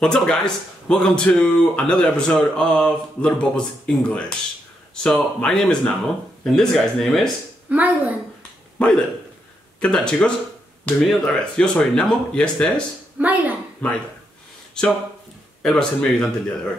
What's up, guys? Welcome to another episode of Little Bubbles English. So, my name is Namo, and this guy's name is Mylan. Mylan. ¿Qué tal, chicos? Bienvenido otra vez. Yo soy Namo y este es Mylan. Mylan. So, él va a ser mi ayudante el día de hoy.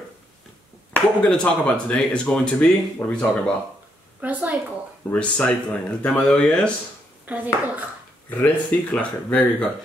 What we're going to talk about today is going to be, what are we talking about? Recycle. Recycling. El tema de hoy es Reciclaje. reciclaje. Very good.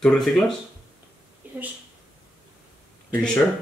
¿Tú reciclas? Yes. Are you sure?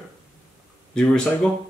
Do you recycle?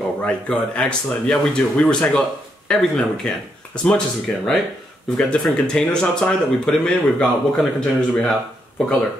All right, good, excellent. Yeah, we do. We recycle everything that we can, as much as we can, right? We've got different containers outside that we put them in. We've got what kind of containers do we have? What color?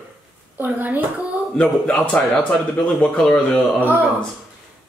Orgánico. No, but outside, outside of the building. What color are the, are the Oh. bins?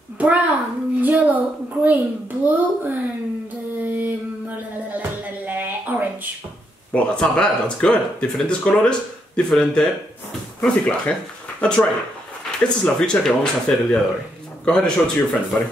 Brown, yellow, green, blue, and um, orange. Well, that's not bad. That's good. Diferentes colores, diferente reciclaje. That's right. Esta es la ficha que vamos a hacer el día de hoy. Go ahead and show it to your friends, buddy.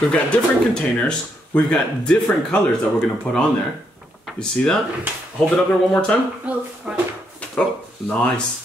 We've got different containers. We've got different colors that we're going to put on there. You see that? Hold it up there one more time. Oh, right. Oh, nice.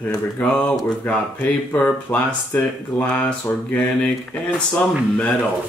Here we go. We've got paper, plastic, glass, organic, and some metal.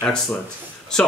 Excellent. So,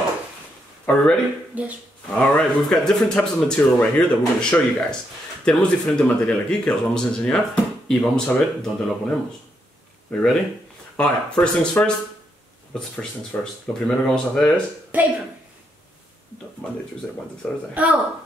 are we ready? Yes. All right, we've got different types of material right here that we're going to show you guys. Tenemos diferente material aquí que os vamos a enseñar y vamos a ver dónde lo ponemos. Are you ready? All right, first things first. What's the first things first? Lo primero que vamos a hacer es Paper. Monday, Tuesday, Wednesday, Thursday. Oh,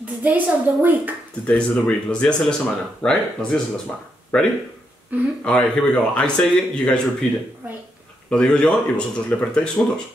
the days of the week. The days of the week, los días de la semana, right? Los días de la semana. Ready? Mm-hmm. All right, here we go. I say it, you guys repeat it. Right. Lo digo yo y vosotros le repetéis juntos.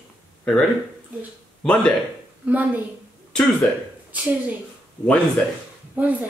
Are you ready? Yes. Monday, Monday, Tuesday, Tuesday, Wednesday, Wednesday,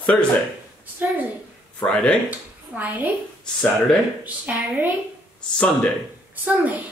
Thursday, Thursday, Friday, Friday, Saturday, Saturday, Sunday. Sunday.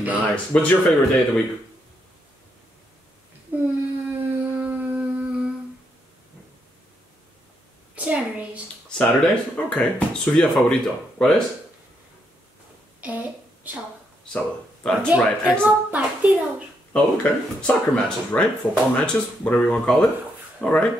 Nice. What's your favorite day of the week? Mm, Saturdays. Saturdays? Okay. Su día favorito. ¿Cuál es? Eh, sábado. Sábado. That's Porque right. Excellent. Oh, okay. Soccer matches, right? Football matches, whatever you want to call it. All right.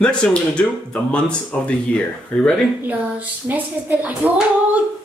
Next thing we're going to do, the months of the year. Are you ready? Los meses del año.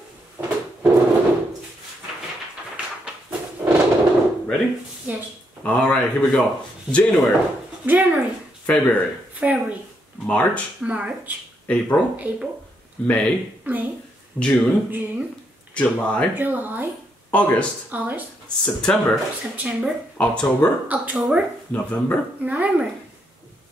Ready? Yes. All right, here we go. January, January, February, February, March, March, April, April, May, May, June, June, July, July, August, August, September, September, October, October, November, November,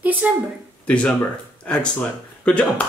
December. December. Excellent. Good job.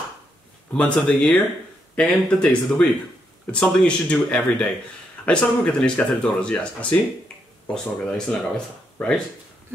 Months of the year and the days of the week. It's something you should do every day. Es algo que tenéis que hacer todos los días. Así os lo quedáis en la cabeza, right?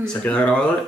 Se queda grabado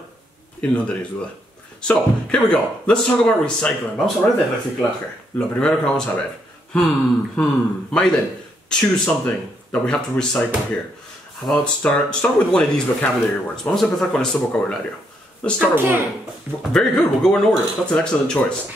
y no tenéis duda. So, here we go. Let's talk about recycling. Vamos a hablar de reciclaje. Lo primero que vamos a ver. Hmm, hmm. Maiden, choose something that we have to recycle here. How about start start with one of these vocabulary words? Vamos a empezar con este vocabulario. Let's start A can. with very good. We'll go in order. That's an excellent choice.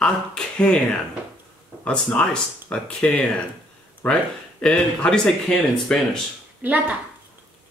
I can. That's nice. I can, right? And how do you say can in Spanish? Lata.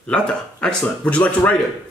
Lata. Excellent. Would you like to write it?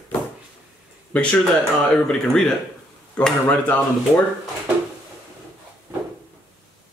Make sure that uh, everybody can read it. Go ahead and write it down on the board.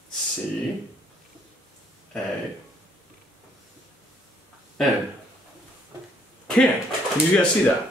C A N. Can. You guys see that?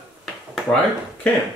Right? Can.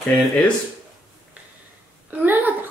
Can is Una lata.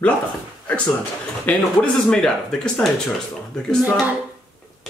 Plata. Excellent. And what is this made out of? ¿De qué está hecho esto? ¿De qué está? Metal.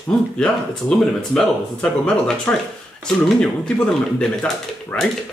Mm, yeah, it's aluminum. It's metal. It's a type of metal. That's right. It's aluminio, un tipo de, de metal, right?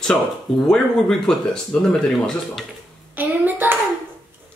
So, where would we put this? ¿Dónde meteríamos esto? En el metal.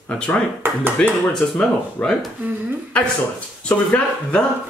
That's right. In the bin where it says metal, right? Excellent. So we've got the.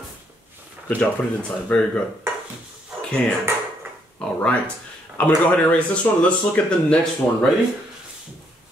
Good job. Put it inside. Very good. Can. All right. I'm gonna go ahead and erase this one. Let's look at the next one. Ready?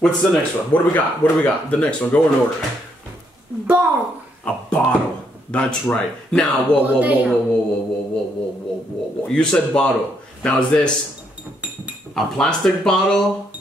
What's the next one? What do we got? What do we got? The next one. Go in order. Bottle. A bottle. That's right. Now, whoa, whoa, whoa, whoa, whoa, whoa, whoa, whoa, whoa, whoa, whoa, whoa. You said bottle. Now, is this a plastic bottle?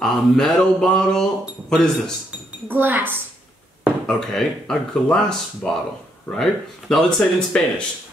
A metal bottle? What is this? Glass. Okay, a glass bottle, right? Now, let's say it in Spanish.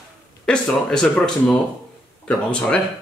Esto es el próximo que vamos a ver.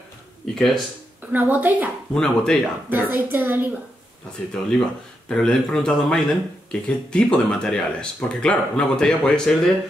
¿Y qué es? Una botella Una botella. de Pero- aceite de oliva. aceite de oliva. Pero le he preguntado a Maiden que qué tipo de materiales. Porque claro, una botella puede ser de...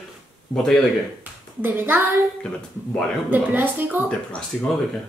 ¿Botella de qué? De metal, De, met- vale. De plástico. ¿De plástico? ¿De qué?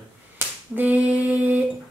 de...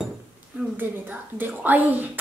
De metal, de... ¡Ay!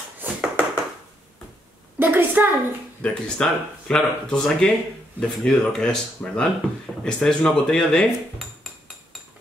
De cristal. De cristal. Claro, entonces hay que definir lo que es, ¿verdad? Esta es una botella de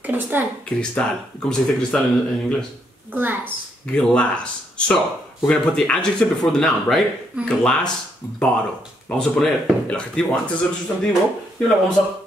Cristal. cristal. ¿Cómo se dice cristal en, en inglés? Glass. Glass. So, we're going to put the adjective before the noun, right? Mm-hmm. Glass bottle. Vamos a poner el adjetivo antes del sustantivo y la vamos a...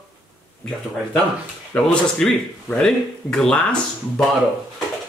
You have to write it down. La vamos a escribir. Ready? Glass bottle.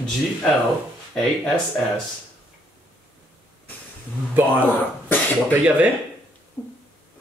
G-L-A-S-S. Bottle. Botella de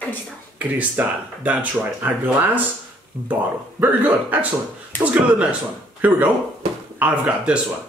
Cristal. cristal. That's right. A glass bottle. Very good. Excellent. Let's go to the next one. Here we go. I've got this one.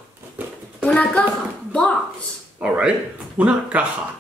Una caja. Box. All right. Una caja.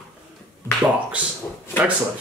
Box. Excellent.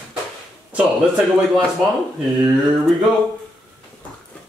So let's take away the last bottle. Here we go.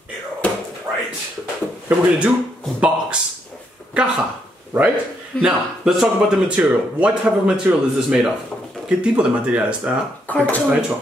All right. And we're going to do box. Caja. Right? Mm-hmm. Now, let's talk about the material. What type of material is this made of? ¿Qué tipo de material está, Cartón. está hecho?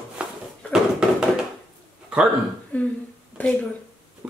Carton. Paper.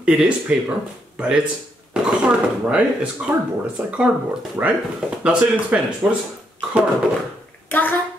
It is paper, but it's cardboard, right? It's cardboard. It's like cardboard, right? Now say it in Spanish. What is cardboard? Caja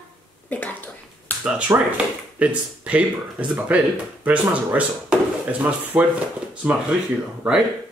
de cartón. That's right. It's paper. Es de papel, pero es más grueso. Es más fuerte. Es más rígido, right?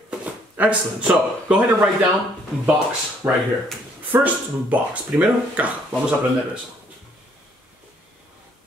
Excellent. So, go ahead and write down box right here. First, box. Primero, caja. Vamos a aprender eso.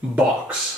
Box.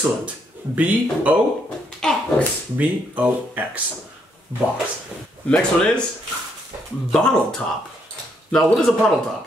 Excellent. B O X. B O X. Box. Next one is bottle top. Now, what is a bottle top?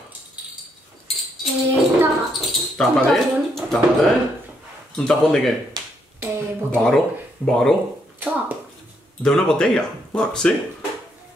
Eh, tapa. Tapa de. Tapa de. Un tapón de qué? Eh. Bottle. Bottle. Top. De una botella. Look, see?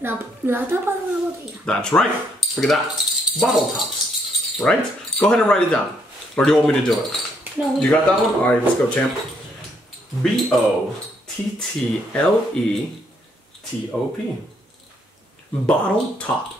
La, la tapa de una botella. That's right. Look at that. Bottle tops. Right? Go ahead and write it down. Or do you want me to do it? No. You got that one? All right, let's go, champ. B O T T L E T O P. Bottle top.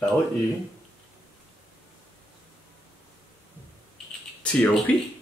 L E T O P.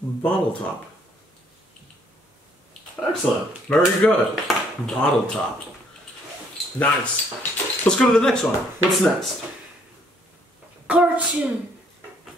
Bottle top. Excellent. Very good. Bottle top. Nice. Let's go to the next one. What's next? Cartoon.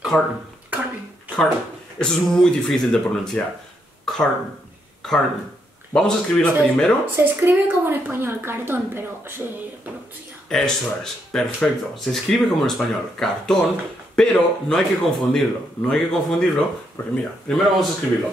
Carton. Carton. Carton. Eso es muy difícil de pronunciar. Carton. Carton. Vamos a escribirla primero. Se escribe como en español, cartón, pero se pronuncia. Eso es. Perfecto. Se escribe como en español. Cartón. Pero no hay que confundirlo. No hay que confundirlo. Porque mira, primero vamos a escribirlo.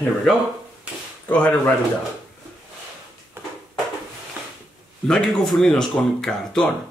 Here we go. Go ahead and write it down. No hay que confundirnos con cartón.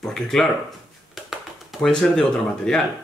Porque claro, puede ser de otro material.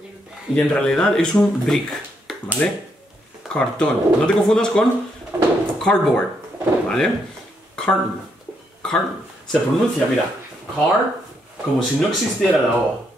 Bit. Y en realidad es un brick, ¿vale? Cartón. No te confundas con cardboard, ¿vale? Carton. Carton. Se pronuncia, mira, car como si no existiera la O.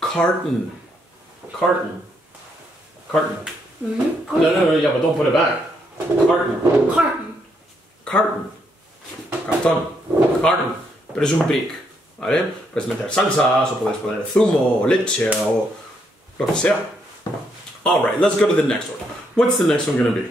Carton. Carton. Carton. No, no, no, yeah, but don't put it back. Carton. Carton. Carton. Cartón. Carton. Pero es un brick, ¿vale? Puedes meter salsas, o puedes poner zumo, o leche, o lo que sea. Alright, let's go to the next one. What's the next one gonna be?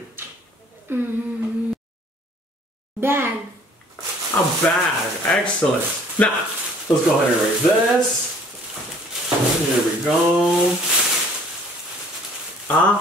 Mm-hmm. Bag. A bag. Excellent. Now, let's go ahead and erase this. Here we go. A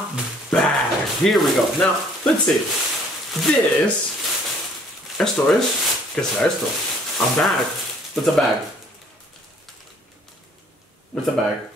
bag. Here we go. Now, let's see. This. Esto es. ¿Qué será esto? A bag. What's a bag? What's a bag?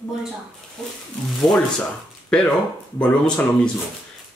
Bolsa. Bolsa. Pero volvemos a lo mismo.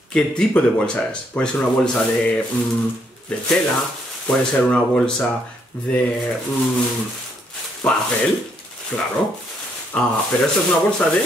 ¿Qué tipo de bolsa es? Puede ser una bolsa de, mm, de tela, puede ser una bolsa de mm, papel, claro. Ah, pero esta es una bolsa de.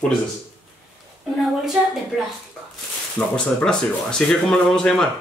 What is this? Una bolsa de plástico. Una bolsa de plástico. Así que, ¿cómo le vamos a llamar?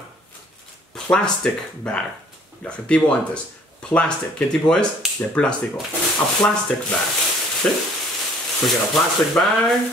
Plastic bag. El adjetivo antes. Plastic. ¿Qué tipo es? De plástico. A plastic bag. Okay. We got a plastic bag.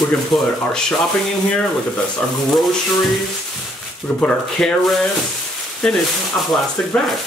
We can put our shopping in here. Look at this. Our groceries. We can put our carrots. And it's a plastic bag.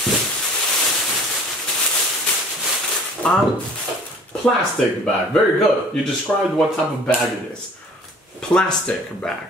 Um, plastic bag. Very good. You described what type of bag it is. Plastic bag.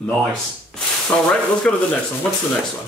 Nice. All right, let's go to the next one. What's the next one?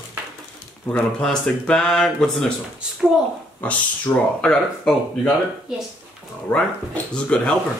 We got a plastic bag. What's the next one? Straw. A straw. I got it. Oh, you got it? Yes. All right. This is a good helper.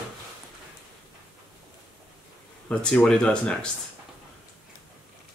Let's see what he does next.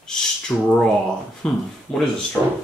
Straw. Hmm. What is a straw?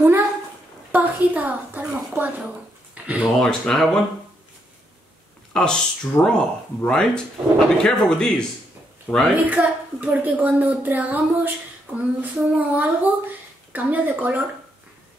Una pajita. Tenemos cuatro. Nice. Can I have one? A straw, right? Be careful with these, right? Porque cuando tragamos como zumo o algo, cambia de color.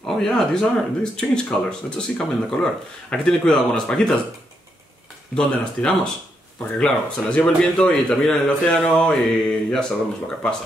Oh yeah, these are these change colors. Estos sí cambian de color. Hay que tener cuidado con las pajitas. ¿Dónde las tiramos? Porque claro, se las lleva el viento y terminan en el océano y ya sabemos lo que pasa.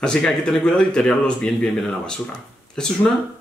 Así que hay que tener cuidado y tirarlos bien, bien, bien en la basura. Esto es una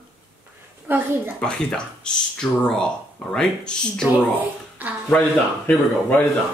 Pajita. pajita. Straw. Alright? Straw. B- A. Write it down. Here we go. Write it down.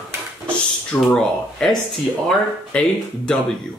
Straw. S T R A W.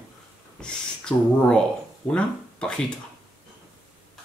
Straw. Una pajita.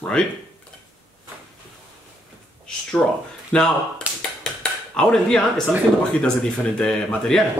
Right? Straw. Now, ahora en día están haciendo pajitas de diferente material.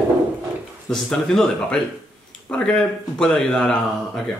Las están haciendo de papel. Para que pueda ayudar a. ¿A qué?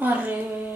No.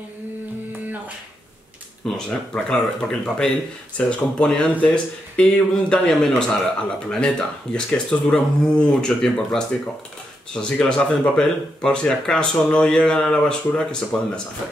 No sé, pero claro, porque el papel se descompone antes y daña menos a, a la planeta. Y es que estos duran mucho tiempo el plástico. Entonces así que las hacen en papel por si acaso no llegan a la basura que se pueden deshacer.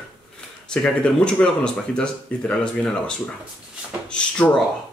Así que hay que tener mucho cuidado con las pajitas y tirarlas bien a la basura. Straw.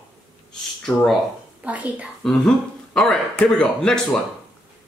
Straw. Pajita. Mhm. All right, here we go. Next one.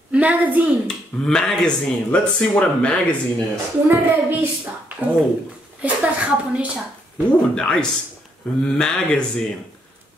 Magazine. Magazine. Let's see what a magazine is. Una revista. Oh, Esta es japonesa. Ooh, nice. Magazine.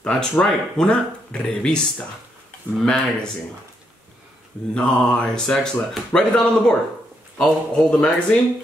That's right. Una revista. Magazine. Nice. Excellent. Write it down on the board. I'll hold the magazine.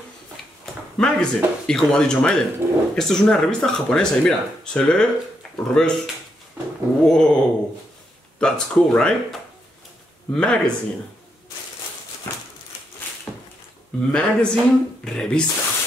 Magazine. Y como ha dicho Maiden, esto es una revista japonesa. Y mira, se lee. Whoa. That's cool, right? Magazine. Magazine, revista.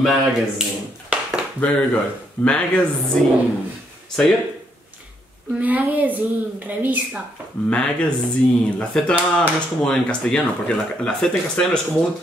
Magazine. Very good. Magazine. Say it. Magazine. Revista. Magazine. La Z no es como en castellano, porque la, la Z en castellano es como un.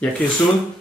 Y aquí es un.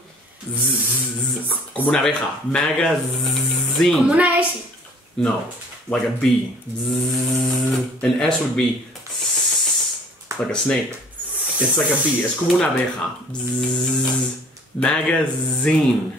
zzz, Como una abeja. Magazine. Como una S. No, like a bee. Zzz. An S would be like a snake. It's like a bee. Es como una abeja. Magazine.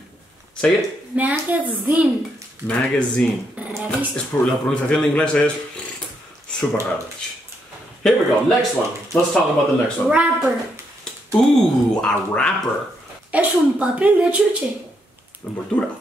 Say it. Magazine. Magazine. Es la pronunciación en inglés es super rara. Here we go. Next one. Let's talk about the next one. Wrapper. Ooh, a wrapper. Es un papel de chuche. Envoltura.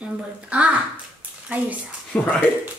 Envuelto. Ah, ahí está. Right?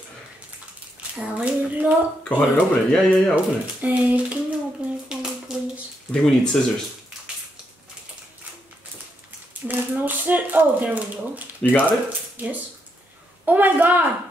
Abrirlo. Go ahead and open it. Yeah, yeah, yeah. Open it. Eh, can you open it for me, please? I think we need scissors. No sit. Oh, there we go. You got it? Yes. Oh my god.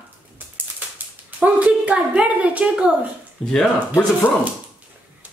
Un Kit Kat verde, chicos. Yeah. Where's it from?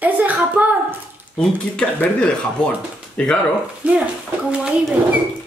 Es de Japón. Un Kit Kat verde de Japón. Y claro, Mira, como ahí ves.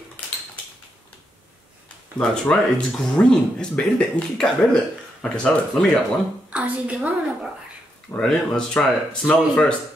that's right. It's green. Es verde. Un Kit Kat verde. ¿A qué sabes? Let me get one. Así que vamos a probar. Ready? Let's try it. Smell it first.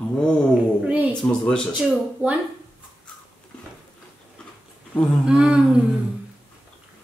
Ooh. Three. It smells delicious. Two, one.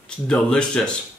It's delicious.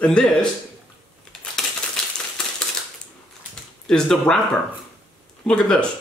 And this is the wrapper. Look at this.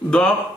The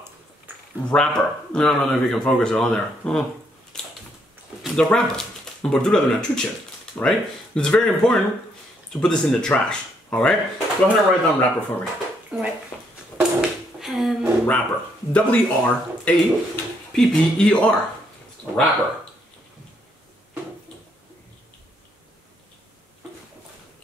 wrapper. I don't know if you can focus it on there. Hmm. The wrapper. Envoltura de una chuche, right? It's very important to put this in the trash, all right? Go ahead and write down wrapper for me. Right. Um, Wrapper. W P P E R, a rapper.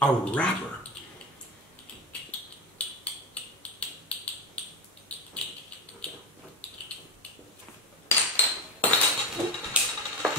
A rapper.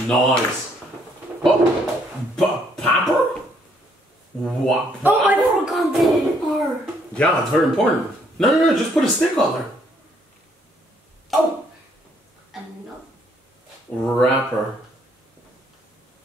Nice. Oh, but papper? What? Oh, I forgot the R. Yeah, it's very important. No, no, no, just put a stick on there. Rapper.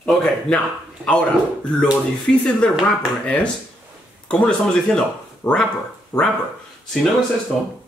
Ok, now, ahora, lo difícil del rapper es, ¿cómo le estamos diciendo? Rapper, rapper. Si no ves esto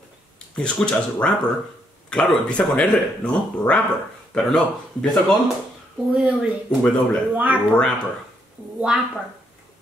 y escuchas rapper, claro, empieza con R, ¿no? Rapper. Pero no, empieza con W. W. Rapper. Rapper. Whopper.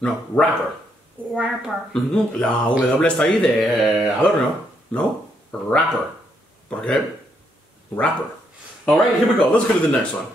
No, rapper. Rapper. Ujú, La W está ahí de adorno, ¿no? Rapper. ¿Por qué? Rapper. All right, here we go. Let's go to the next one.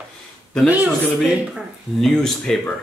The next one's going to be Newspaper.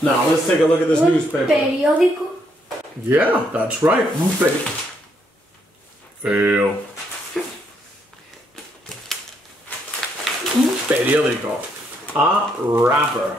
Now, let's take a look at this Un newspaper. periódico. Yeah, that's right. Un peri- Fail. Un periódico. A rapper.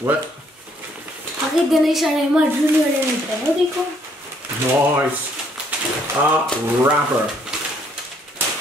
What? Aquí tenéis a Neymar Junior en el periódico. Nice. A rapper.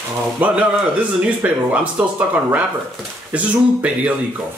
Oh, but no, no, no, this is a newspaper. I'm still stuck on rapper. This is un periódico.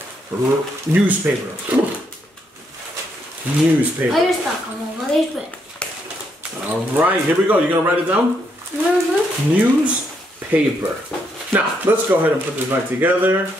Newspaper. Newspaper. Ahí está, como podéis ver. All right, here we go. You gonna write it down? Ujú. Newspaper. Now, let's go ahead and put this back together.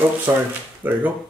Oh, sorry. There you go.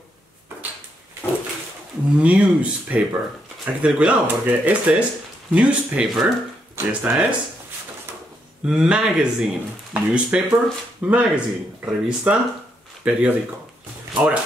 Newspaper. Hay que tener cuidado porque este es newspaper y esta es magazine. Newspaper, magazine. Revista, periódico. Ahora,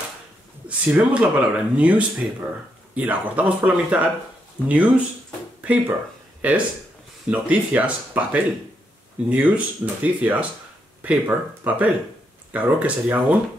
si vemos la palabra newspaper y la cortamos por la mitad, newspaper es noticias, papel. News, noticias, paper, papel. Claro que sería un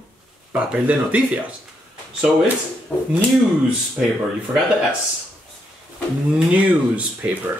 papel de noticias. So it's newspaper. You forgot the S. Newspaper.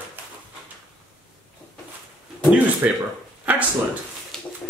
Newspaper. Excellent.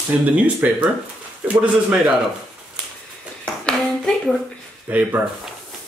In the newspaper, what is this made out of? And paper. Paper.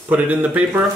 Put it in the paper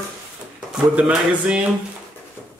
with the magazine.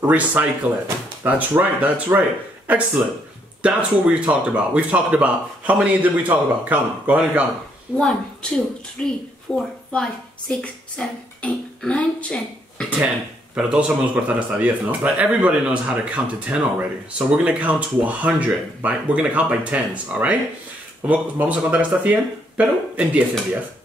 Recycle it. That's right, that's right. Excellent. That's what we've talked about. We've talked about how many did we talk about? Count them. Go ahead and count them. One, two, three, four, five, six, seven, eight, nine, ten. 10. Pero todos sabemos cortar hasta 10, no? But everybody knows how to count to 10 already. So we're going to count to 100. By, we're going to count by tens, all right? Vamos a contar hasta 100, pero en 10 en 10.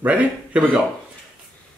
Ready? Here we go.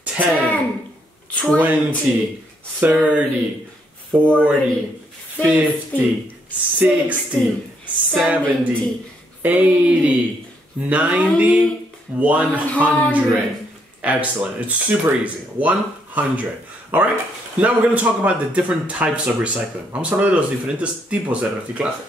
10, 20, 30, 40, 50, 60, 70, 80, 90, 100. Excellent. It's super easy. 100. All right. Now we're going to talk about the different types of recycling. Vamos a hablar de los diferentes tipos de reciclaje.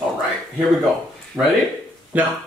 All right. Here we go. Ready? Now,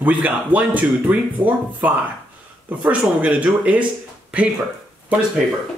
we've got one, two, three, four, five. The first one we're going to do is paper. What is paper?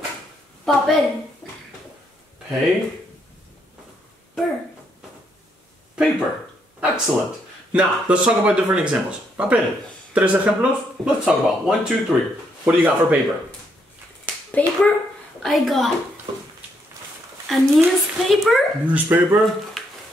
Papel. Pay. Per. Paper. Excellent. Now, let's talk about different examples. Papel. Tres ejemplos. Let's talk about one, two, three. What do you got for paper? Paper. I got a newspaper, Newspaper,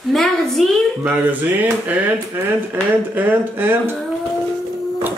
magazine, magazine, and, and, and, and, and, uh,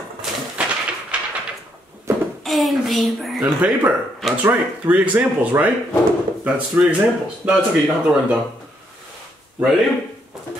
and paper. and paper. That's right. Three examples, right? That's three examples. No, it's okay. You don't have to write it down. Ready?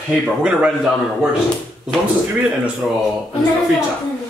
Paper. We're going to write it down in our worksheet. Los vamos a escribir en, nuestro, en nuestra ficha.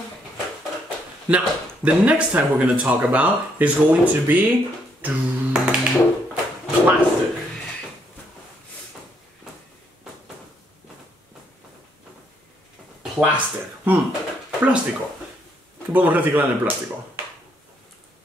Now, the next time we're going to talk about is going to be plastic. Plastic. Hmm. Plástico. ¿Qué podemos reciclar en el plástico?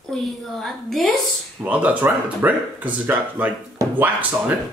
We got this, Well, that's right. It's break because it's got like wax on it.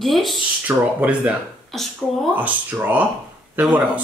this, Straw. What is that? a straw, A straw. And what else?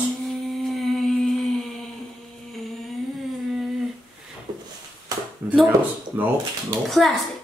Anything No. else? No. No. plastic,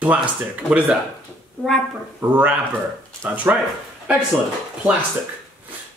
Plastic. What is that? wrapper, Wrapper. That's right. Excellent. Plastic.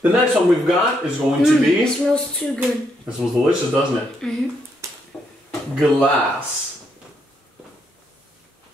The next one we've got is going to it be. smells too good. This smells delicious, doesn't it? Mhm. Glass.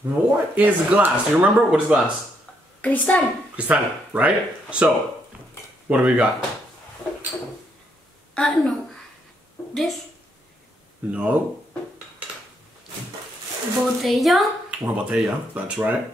What is glass? Do you remember? What is glass? Cristal, Cristal, right? So, what do we got? I uh, know this, No. Botella. Una botella. That's right.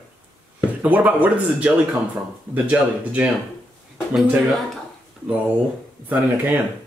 And what about where does the jelly come from? The jelly, the jam. When you take it out. No, it's not in a can.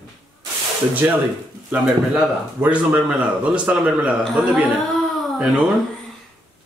The jelly, la mermelada. Where's the mermelada? ¿Dónde está la mermelada? ¿Dónde viene? Ah. En un,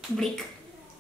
Brick.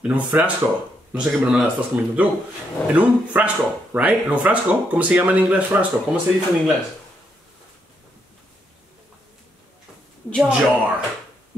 en un frasco. No sé qué mermelada estás comiendo tú. En un frasco, right? En un frasco. ¿Cómo se llama en inglés frasco? ¿Cómo se dice en inglés? Jar. Jar.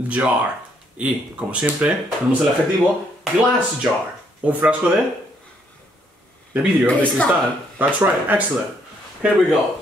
Jar. Y, como siempre, tenemos el adjetivo glass jar. Un frasco de, de vidrio, de Cristal. That's right. Excellent. Here we go.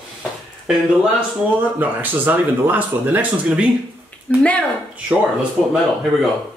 And the last one, no, actually, it's not even the last one. The next one's to be, Metal. sure, let's put metal. Here we go.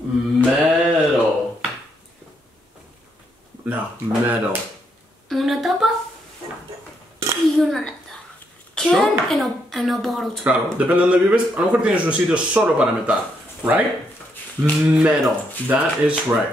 Metal. No, metal. Una tapa y una lata. Can Sure. and, a, and a bottle. Claro, depende de donde vives, a lo mejor tienes un sitio solo para metal, right? Metal. That is right.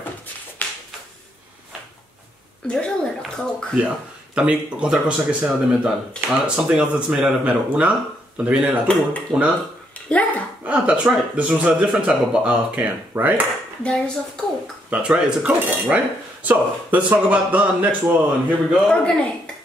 There's a little Coke. Yeah. También otra cosa que sea de metal. Uh, something else that's made out of metal. Una, donde viene el atún. Una. Lata. Ah, that's right. This was a different type of uh, can, right? There's of Coke. That's right. It's a Coke one, right? So let's talk about the next one. Here we go. Organic.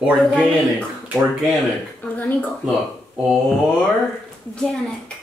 Organic. Organic. Orgánico. Look. Or. Organic.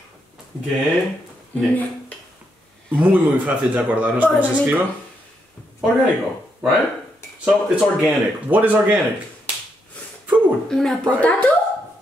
Organic. Nick. Muy, muy fácil de acordarnos cómo se escribe. Orgánico, right? So it's organic. What is organic? Food. Una potato.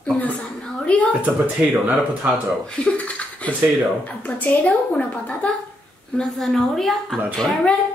Una zanahoria. It's a potato, not a potato. potato. A potato. Una patata. Una zanahoria. A That's right. carrot.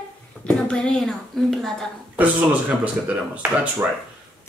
And a banana. Un plátano. Esos son los ejemplos que tenemos. That's right.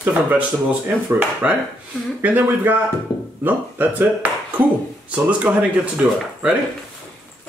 Different vegetables and fruit, right? Mm-hmm. And then we've got, no, that's it. Cool. So let's go ahead and get to do it. Ready?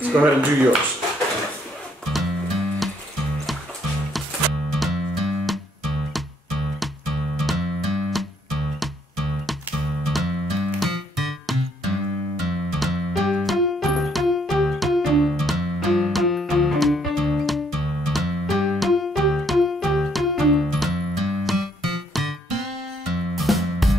Let's go ahead and do yours.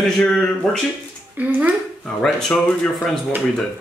Finish your worksheet? Mm-hmm. All right. Show your friends what we did.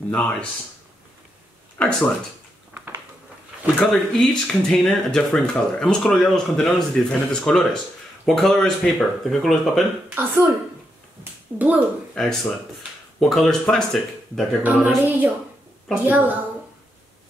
Nice. Excellent. We colored each container a different color. Hemos coloreado los contenedores de diferentes colores. What color is paper? ¿De qué color es papel? Azul. Blue. Excellent. What color is plastic? ¿De qué color es? Amarillo. Plástico. Yellow.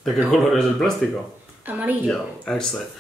¿De qué color es el plástico? Amarillo. Yellow. Excellent.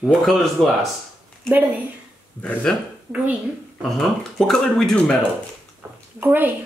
What color is glass? Verde. Verde. Green. Uh-huh. What color do we do metal? Gray.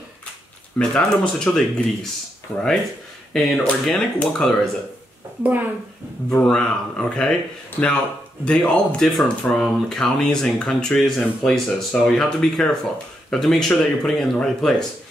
Metal lo hemos hecho de gris, right? And organic, what color is it? Brown. Brown, okay? Now, they all differ from counties and countries and places, so you have to be careful. You have to make sure that you're putting it in the right place.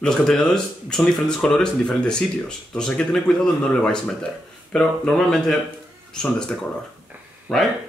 Los contenedores son diferentes colores en diferentes sitios, entonces hay que tener cuidado de no le vais a meter. Pero normalmente son de este color, right?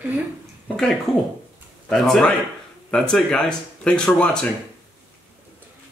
Okay, cool. That's All it. right. That's it, guys. Thanks for watching.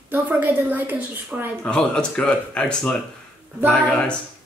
Don't forget to like and subscribe. Oh, that's good. Excellent. Bye. Bye guys.